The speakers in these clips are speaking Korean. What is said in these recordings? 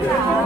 음. 준비된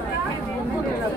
심어부터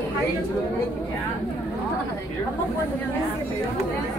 어머 손노도 내가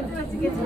씻어서 죽었어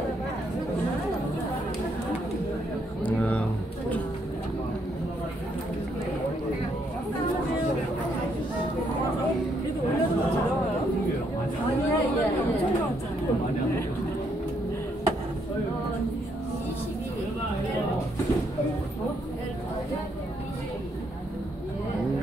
무서워해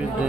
아빠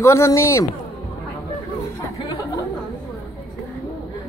권사님!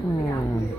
음,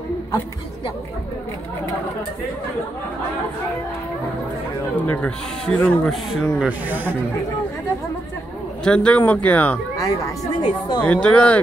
내가 싫은 거 싫은 거 싫은 가자 밥 먹자. 전 뜨거 먹게요. 아이 맛있는 거 있어. 이따가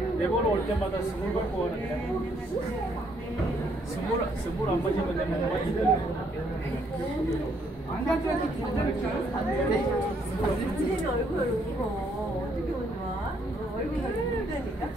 내보러 올 때마다 스물 갖고 오는데 스물 스물 안 맞으면 내못 맞이들. 이제는 얼굴 울어. 어떻게 오지 마? 얼굴이 흘러니까.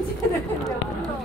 이제는 그냥 울어. 어머,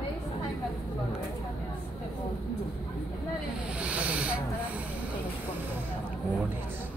페이스타임 같은 거 이렇게 하면 되고 옛날에는 잘 사람들이 What is?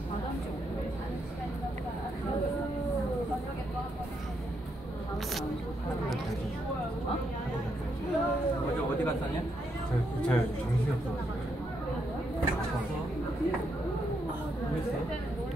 어제 어디 저, 저 정신이 없어.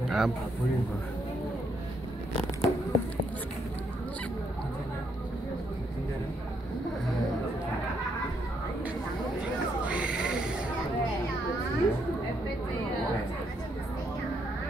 아, 보인 거.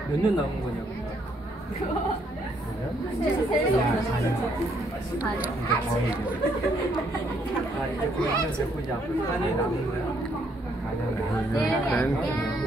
몇년 남은 거냐고. 아 이제 보이면 몇분 Then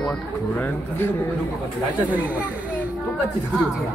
what grand? 뭐. 날짜 세는 거 같아. 똑같이 들어오잖아.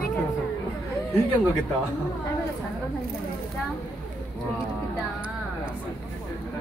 일견 가겠다. 삶에서 자는 건 사진장 매장 저기 좋겠다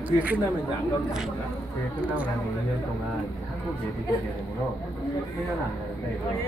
그게 끝나면 이제 안 가면 되는 거야. 그게 끝나고 나면 2년 동안 한국 예비 대결으로 1년은 안 가는데 저는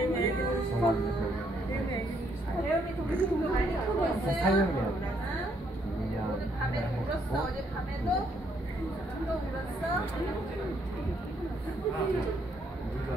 그러면 살려야 돼. 2년 밤에도 울었어 어제 밤에도 또 울었어 우리가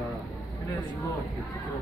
그래 이거 이게 별로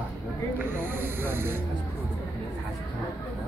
안 돼. 우리가 이제 40% 그냥 40%거든요.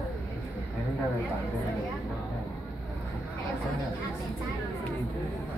되는 날은 또안 되는 날이 있는데 경우는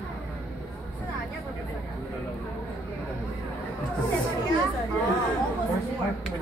조금 있어요. 이렇게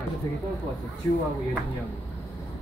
그래서 되게 싸울 것 같아. 지우하고 예준이하고.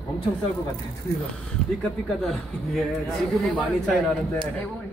엄청 싸울 것 같아. 둘이서 삐까삐까다. 예, 지금은 많이 차이 나는데. 내공을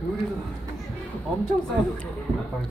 둘이서 엄청 싸우고. 지나가고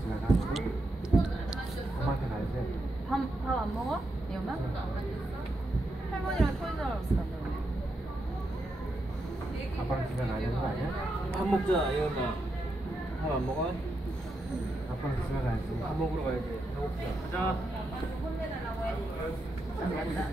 엄마한테 가야지. 밥밥 안 먹어? 예은아? 할머니랑 토이자라스 간다고. 아빠랑 집에 가야 되는 거 아니야? 밥 먹자 예은아 밥 안 먹어? 아빠랑 집에 가야지. 밥 먹으러 가야지 배고프다 가자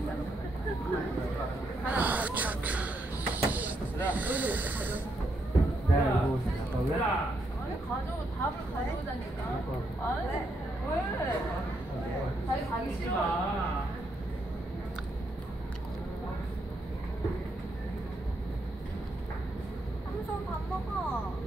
내가 이거 옷 갔다 올래? 아니 가져 밥을 가져오자니까. 아니 왜? 자기 가기 싫어.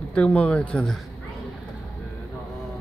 먹어. 이때 먹었잖아. 예은아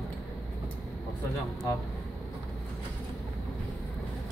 박사장 밥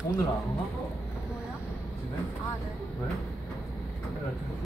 오늘 안 오나? 뭐야? 집에? 아, 네. 왜?